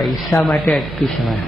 પૈસા માટે અટક્યું છે મારે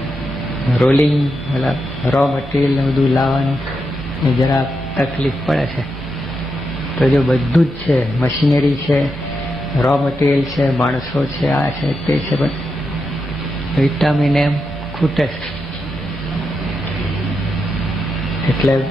રોલિંગ, મતલબ રો મટીરિયલ બધું લાવવાનું જરા તકલીફ પડે છે. તો જો બધું જ છે, મશીનરી છે રો મટીરિયલ છે, માણસો છે, આ છે, તે છે, પણ વિટામિન એમ ખૂટે છે. એટલે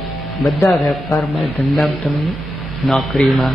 બધા વેપારમાં ધંધામાં તમે નોકરીમાં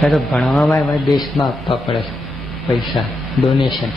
ત્યારે ભણવામાં એમાં દેશમાં આપવા પડે છે પૈસા ડોનેશન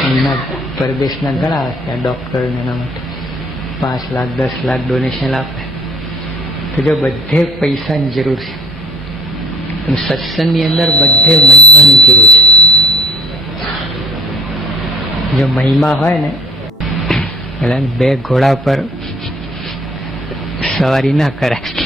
એના પરદેશના ઘણા ત્યાં ડૉક્ટર એના માટે. પાંચ લાખ, દસ લાખ ડોનેશન આપે. તો જો બધે પૈસાની જરૂર છે. અને સત્સંગની અંદર બધે મહિમાની જરૂર છે. જો મહિમા હોય ને, એટલે બે ઘોડા પર સવારી ના કરાય.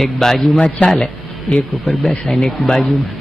એક બાજુમાં ચાલે, એક ઉપર બેસાય ને એક બાજુમાં.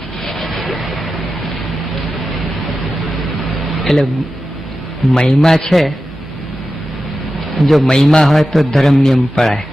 એટલે મહિમા છે. જો મહિમા હોય તો ધર્મ નિયમ પડાય.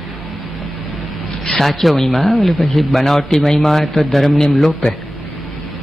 સાચો મહિમા, એટલે પછી બનાવટી મહિમા હોય તો ધર્મ નિયમ લોપે.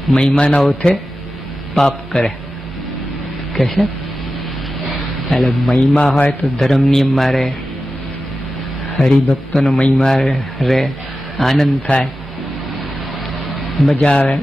મહિમાના ઓથે પાપ કરે. કે છે? એટલે મહિમા હોય તો ધર્મ નિયમ મારે. હરિભક્તોનો મહિમા રહે આનંદ થાય. મજા આવે.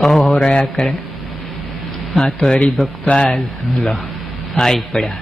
અહો રહ્યા કરે. હા તો હરિભક્ત આ લો આવી પડ્યા.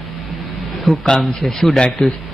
શું કામ છે? શું દાટ્યું છે?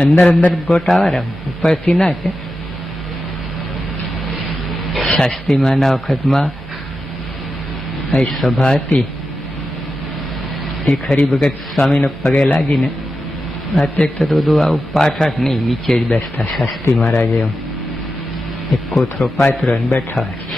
અંદર અંદર ગોટાવા રમ ઉપરથી ના છે. શાસ્ત્રીમાના વખતમાં અહીં સભા હતી. એક હરિભગત સ્વામીને પગે લાગીને અત્યારે તો બધું આવું પાઠાઠ નહીં, નીચે જ બેસતા શાસ્ત્રી મહારાજે એમ. એક કોથરો પાથરો બેઠા હોય.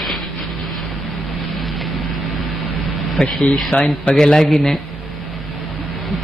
પછી સાઈન પગે લાગીને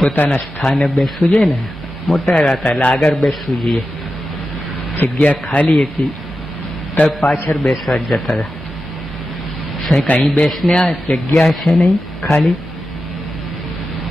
પોતાના સ્થાને બેસવું જોઈએ ને? મોટા હતા એટલે આગળ બેસવું જોઈએ. જગ્યા ખાલી હતી તો પાછળ બેસવા જતા હતા. સાહેબ અહીં બેસને આ જગ્યા છે નહીં, ખાલી?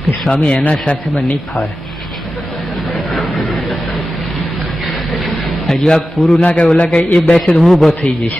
કે સ્વામી એના સાથે મને નહીં ફાવે? હજુ આ પૂરું ના કહે ઓલા કહે એ બેસે તો હું ઊભો થઈ જઈશ.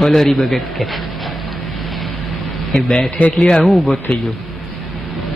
બોલો રી ભગત કે. એ બેઠે એટલી વાર હું ઊભો થઈ ગયો.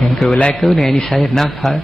એમ કે ઓલા કહ્યું ને, એની સાથે ના ફાવે.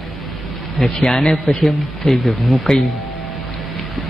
પછી આને પછી એમ થઈ ગયું, હું કઈ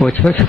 ઓછો છું.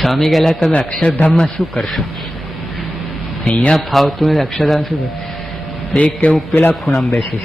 સ્વામી ગયેલા તમે અક્ષરધામમાં શું કરશો? અહીંયા ફાવતું નથી અક્ષરધામ શું કરશો એક કે હું પેલા ખૂણામાં બેસીશ.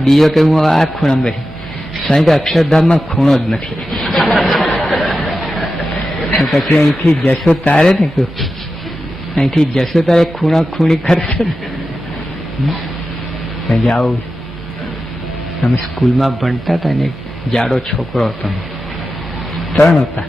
બીજો કે હું આ ખૂણામાં બેસીશ. કારણ કે અક્ષરધામમાં ખૂણો જ નથી. પછી અહીંથી જશો તારે ને? કહ્યું અહીંથી જશો તારે ખૂણા ખૂણી કરશે આવું. તમે સ્કૂલમાં ભણતા હતા ને જાડો છોકરો હતો. ત્રણ હતા.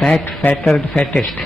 ફેટ ફેટર ફેટેસ્ટ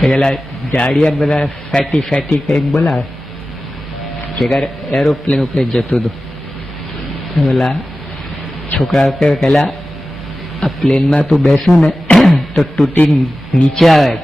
પેલા જાડિયા બધા ફેટી ફેટી કંઈક બોલાવે. જયારે એરોપ્લેન ઉપર જતું હતું. પેલા છોકરા પેલા આ પ્લેનમાં તું બેસું ને તો તૂટી નીચે આવે.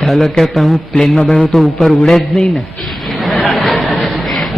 ચાલો કે પણ હું પ્લેનમાં બેઠું તો ઉપર ઉડે જ નહીં ને.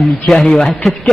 નીચેની વાત જ કે.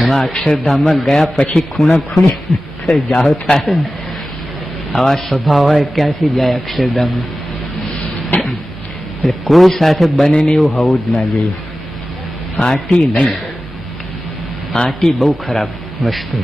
એમાં અક્ષરધામમાં ગયા પછી ખૂણા ખૂણી જાઓ થાય આવા સ્વભાવ હોય ક્યાંથી જાય અક્ષરધામમાં? એટલે કોઈ સાથે બને ને એવું હોવું જ ના જોઈએ. આટી નહીં. આટી બહુ ખરાબ વસ્તુ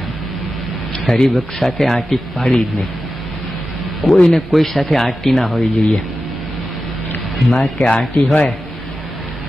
હરિભક્ત સાથે આંટી પાડી જ નહીં. કોઈને કોઈ સાથે આંટી ના હોવી જોઈએ. માં કે આંટી હોય,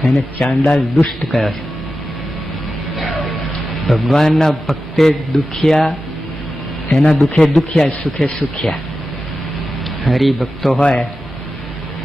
એને ચાંડાલ દુષ્ટ કહે છે. ભગવાનના ભક્તે દુખ્યા, એના દુખે દુખ્યા, સુખે સુખ્યા. હરિભક્તો હોય,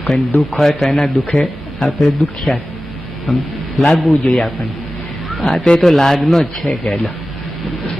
કંઈ દુઃખ હોય તો એના દુખે આપણે દુખ્યા. લાગવું જોઈએ આપણને. આ તો લાગનો જ છે કે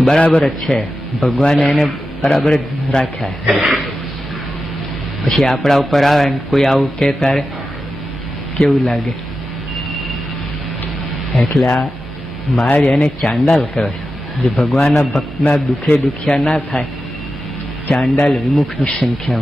બરાબર જ છે. ભગવાને એને બરાબર જ રાખ્યા. પછી આપણા ઉપર આવે કોઈ આવું કે તારે કેવું લાગે? એટલે આ મારે એને ચાંડાલ કહે જે ભગવાનના ભક્તના દુખે દુખ્યા ના થાય, ચાંડાલ વિમુખની સંખ્યા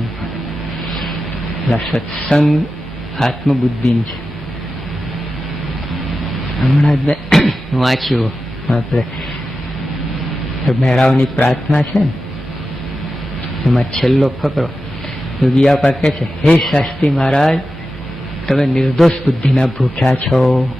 સત્સંગ આત્મબુદ્ધિ છે. હમણાં જ વાંચ્યું. આપણે મહેરાઓની પ્રાર્થના છે ને? એમાં છેલ્લો ફકરો. યોગી આપા કહે છે, હે શાસ્ત્રી મહારાજ, તમે નિર્દોષ બુદ્ધિના ભૂખ્યા છો.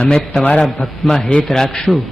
અમે તમારા ભક્તમાં હેત રાખશું,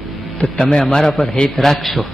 તો તમે અમારા પર હેત રાખશો.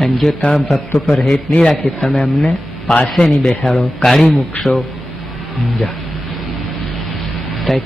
અને જો તમે ભક્તો પર હેત નહીં રાખી, તમે અમને પાસે નહીં બેસાડો, કાઢી મૂકશો.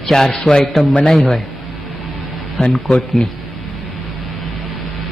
ચારસો આઈટમ બનાવી હોય અનકોટની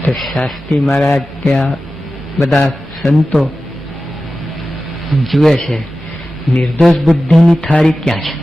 તો શાસ્ત્રી મહારાજ ત્યાં બધા સંતો જુએ છે, નિર્દોષ બુદ્ધિની થાળી ક્યાં છે?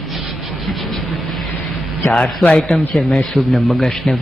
ચારસો આઈટમ છે મૈસૂર ને મગજ ને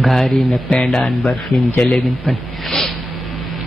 ઘારી ને પેંડા ને બરફી ને જલેબી પણ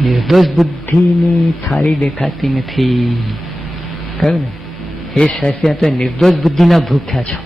નિર્દોષ બુદ્ધિની થાળી દેખાતી નથી. કહ્યું ને? એ શાસ્ત્રી તો નિર્દોષ બુદ્ધિના ભૂખ્યા છો.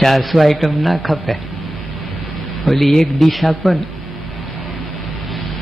ચારસો આઈટમ ના ખપે. ઓલી એક ડીશ આપો ને,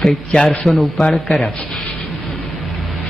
કઈ ચારસો નો ઉપાડ કરે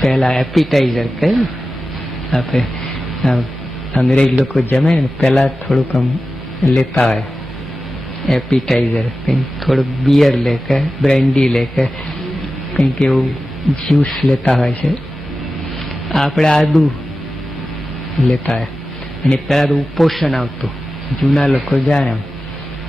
પહેલા એપિટાઈઝર કહે આપણે અંગ્રેજ લોકો જમે ને પહેલા થોડુંક આમ લેતા હોય. એપિટાઈઝર કંઈક થોડુંક બિયર લે કે બ્રેન્ડી લે કે, કંઈક એવું જ્યુસ લેતા હોય છે. આપણે આદુ લેતા હોય. અને પહેલા તો ઉપોષણ આવતું. જૂના લોકો જાય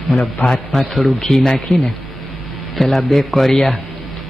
મને ભાતમાં થોડું ઘી નાખીને પેલા બે કોરિયા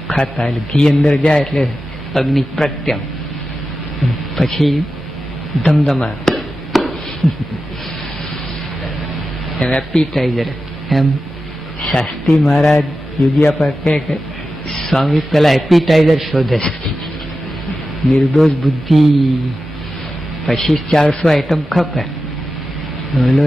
ખાતા. એટલે ઘી અંદર જાય એટલે અગ્નિ પ્રત્યમ. પછી ધમધમા. એમ એપિટાઇઝર એમ શાસ્ત્રી મહારાજ યુગિયા પર કહે કે, સ્વામી, પેલા એપિટાઇઝર શોધે. છે નિર્દોષ બુદ્ધિ. પછી ચારસો આઈટમ ખપે.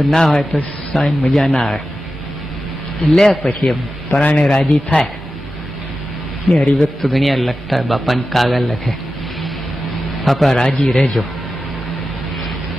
ના હોય તો સ્વામી, મજા ના આવે. લે પછી એમ પરાણે રાજી થાય. ને હરિભક્ત ઘણી લખતા હોય બાપાને કાગળ લખે. બાપા, રાજી રહેજો.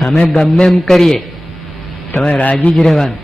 અમે ગમે એમ કરીએ, તમે રાજી જ રહેવાનું.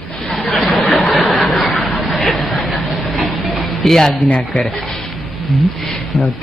એ આજ્ઞા કરે.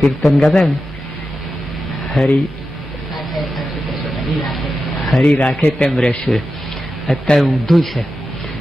કીર્તન ગાતા ને? હરી હરી રાખે તેમ રહેશું. અત્યારે ઊંધું છે.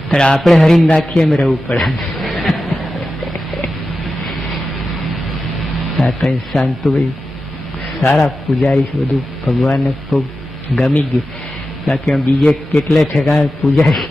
ત્યારે આપણે હરીને રાખીએ એમ રહેવું પડે. કઈ શાંતુભાઈ સારા પૂજારી છે બધું. ભગવાનને ખૂબ ગમી ગયું. બાકી બીજે કેટલે ઠેકાણે પૂજારી?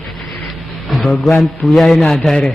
ભગવાન પૂજારીના આધારે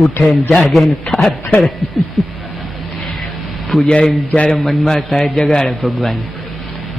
ઉઠે ને જાગે ને થાર કરે પૂજારી જયારે મનમાં થાય, જગાડે ભગવાન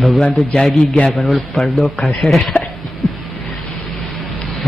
ભગવાન તો જાગી ગયા પણ ઓલો પડદો ખસેડે.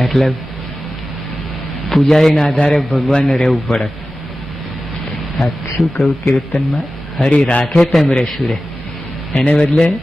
એટલે પૂજારીના આધારે ભગવાન રહેવું પડે. આ શું કહ્યું કીર્તનમાં? હરી રાખે તેમ રહેશું રે. એને બદલે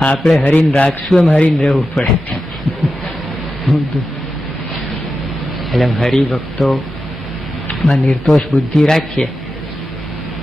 આપણે હરીને રાખશું એમ હરીને રહેવું પડે. એટલે હરિભક્તો માં નિર્દોષ બુદ્ધિ રાખીએ,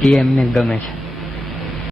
એ એમને ગમે છે.